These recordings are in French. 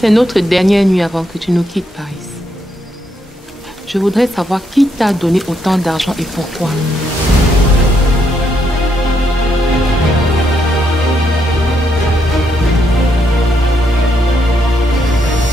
C'est notre dernière nuit avant que tu nous quittes, Paris. Je voudrais savoir qui t'a donné autant d'argent et pourquoi.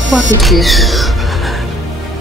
Quoi que tu es,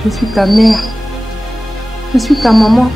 je suis ta mère. Je suis ta maman.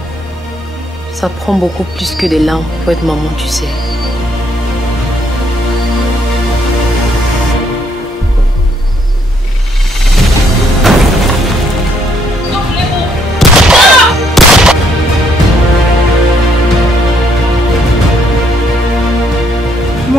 Ça prend beaucoup plus que des larmes pour être maman, tu sais.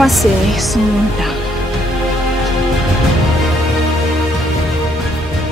Moi, c'est Samantha.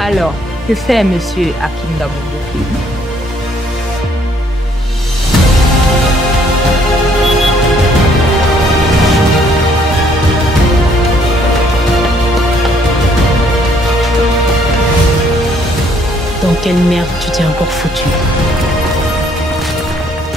Alors, que fait Monsieur Hakim Daboubou Dans quelle merde tu t'es encore foutu?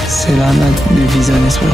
C'est l'arnaque de visa, n'est-ce pas?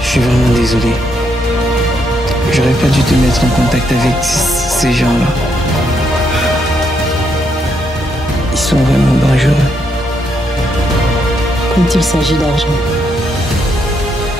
Je suis vraiment désolé. J'aurais pas dû te mettre en contact avec ces gens-là. Ils sont vraiment dangereux. Quand il s'agit d'argent,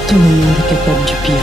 tout le monde est capable du pire.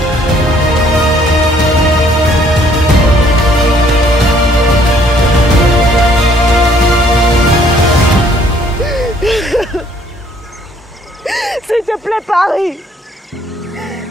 S'il te plaît, Paris.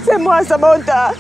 C'est moi, Samantha.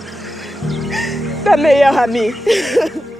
Também é Rami.